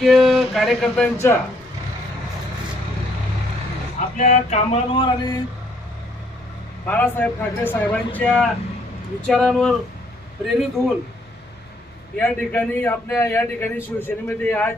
कार्यकर्त्यांच्या आपल्या कामांवर आणि बाळासाहेब ठाकरे साहेबांच्या विचारांवर प्रेरित होऊन या ठिकाणी आपल्या या ठिकाणी शिवसेनेमध्ये आज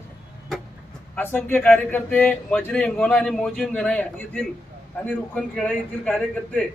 असंख्य कार्यकर्ते मजरे हिंगोना आणि मोजी हिंगणा येथील आणि रुखनखेडा येथील कार्यकर्ते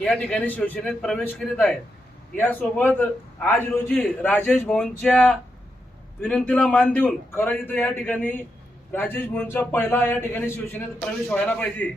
या ठिकाणी शिवसेनेत प्रवेश करीत आहेत. यासोबत आज रोजी राजेश भवनच्या विनंतीला मान देऊन खरं इथं या ठिकाणी राजेश भाऊंचा पहिला या ठिकाणी शिवसेनेत प्रवेश व्हायला पाहिजे.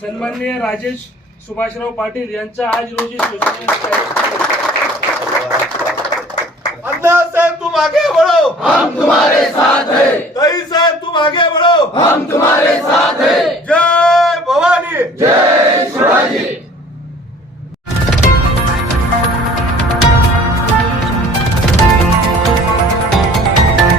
सन्माननीय राजेश सुभाषराव पाटील यांचा आज रोजी शिवसेनेत प्रवेश अन्ना साहब तुम आगे बढ़ो हम तुम्हारे साथ हैं। साहब तुम आगे बढ़ो हम तुम्हारे साथ हैं।